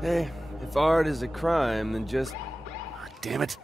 Hey, if art is a crime, then just... Ah, damn it.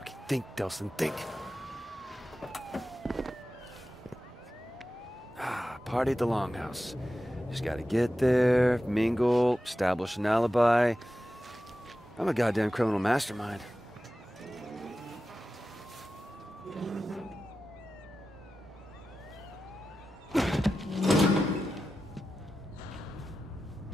Okay, think, Delsin, think. Ah, party at the Longhouse. Just gotta get there, mingle, establish an alibi. I'm a goddamn criminal mastermind.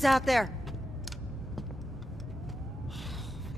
Who's out there?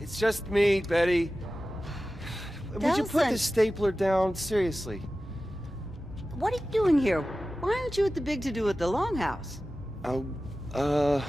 It's just me, Betty. Would you put Delsin. the stapler down? Seriously. What are you doing here? Why aren't you at the big to-do at the Longhouse? Oh, uh,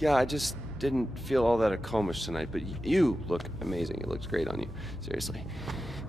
yeah, I just didn't feel all that accomplished tonight, but you look amazing. It looks great on you. Seriously.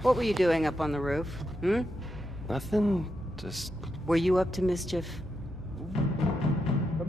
What were you doing up on the roof? Hmm? Nothing, just. Were you up to mischief?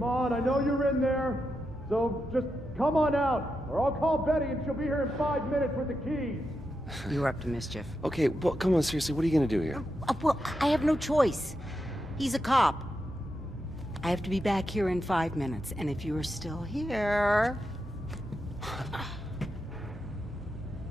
Come on, I know you're in there. So just come on out, or I'll call Betty and she'll be here in five minutes with the keys. You were up to mischief. Okay, well, come on, seriously, what are you gonna do here? Uh, well, I have no choice. He's a cop. I have to be back here in five minutes, and if you're still here...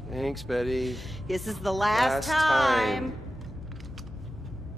Thanks, Betty. This is the last, Last time. time.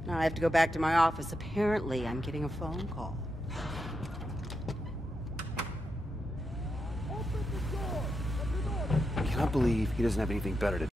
Now I have to go back to my office. Apparently, I'm getting a phone call. Cannot believe he doesn't have anything better to do.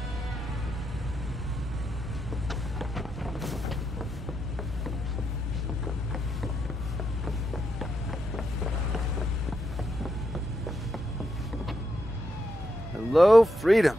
Hello, freedom.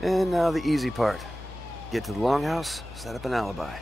And now the easy part. Get to the longhouse, set up an alibi.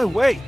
My way!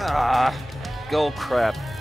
Ah, go crap.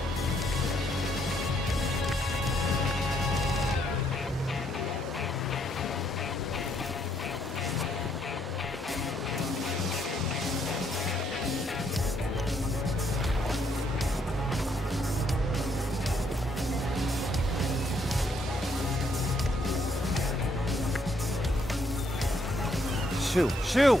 Shoot, shoot!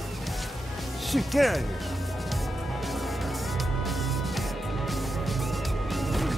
Shoot, get out of here!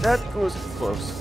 That was close.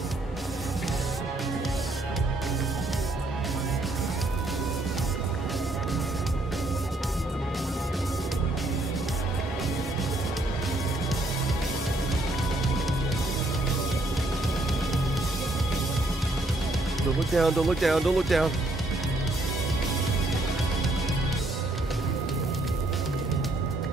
Don't look down, don't look down, don't look down.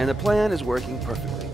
And the plan is working perfectly.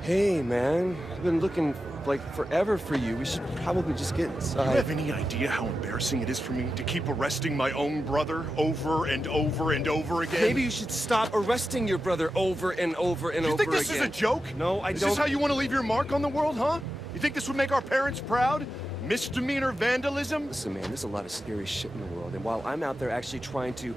Hey, man. I've been looking like forever for you. We should probably just get Do you inside. have any idea how embarrassing it is for me to keep arresting my own brother over and over and over again? Maybe you should stop arresting your brother over and over and You over again. You think this again. is a joke? No, I is don't. this how you want to leave your mark on the world, huh? You think this would make our parents proud? Misdemeanor vandalism? Listen, man, there's a lot of scary shit in the world, and while I'm out there actually trying to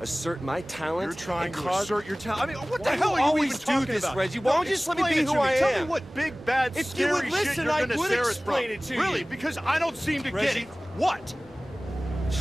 assert my talent, You're trying to cause... assert your talent. I mean, what Why the hell are you always even do talking this, about? Reggie? Why No, don't you just let me be who me. I Tell me what big, bad, If you scary shit listen, you're gonna would scare explain from. it to Really? Because I don't seem to Reggie. get it. What?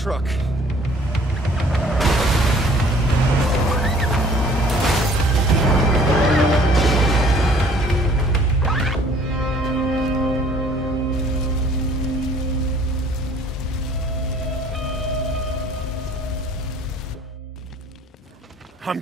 Truck.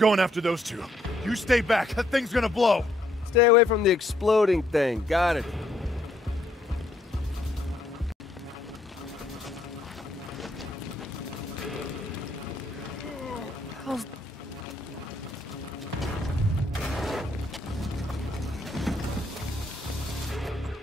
Going after those two. You stay back. That thing's gonna blow. Stay away from the exploding thing. Got it.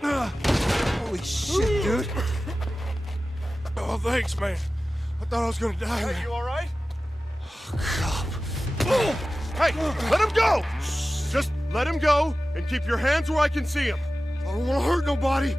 Holy shit, dude. Oh, thanks, man. I thought I was gonna die. Hey, you all right? Oh, Hey, let him go! Just let him go and keep your hands where I can see him. I don't want to hurt nobody.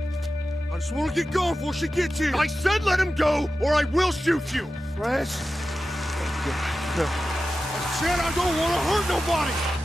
I just want to get going before she gets here. I said let him go or I will shoot you. Reg. I said I don't want to hurt nobody.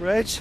Reg?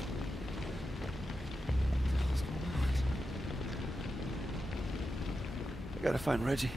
I gotta find Reggie.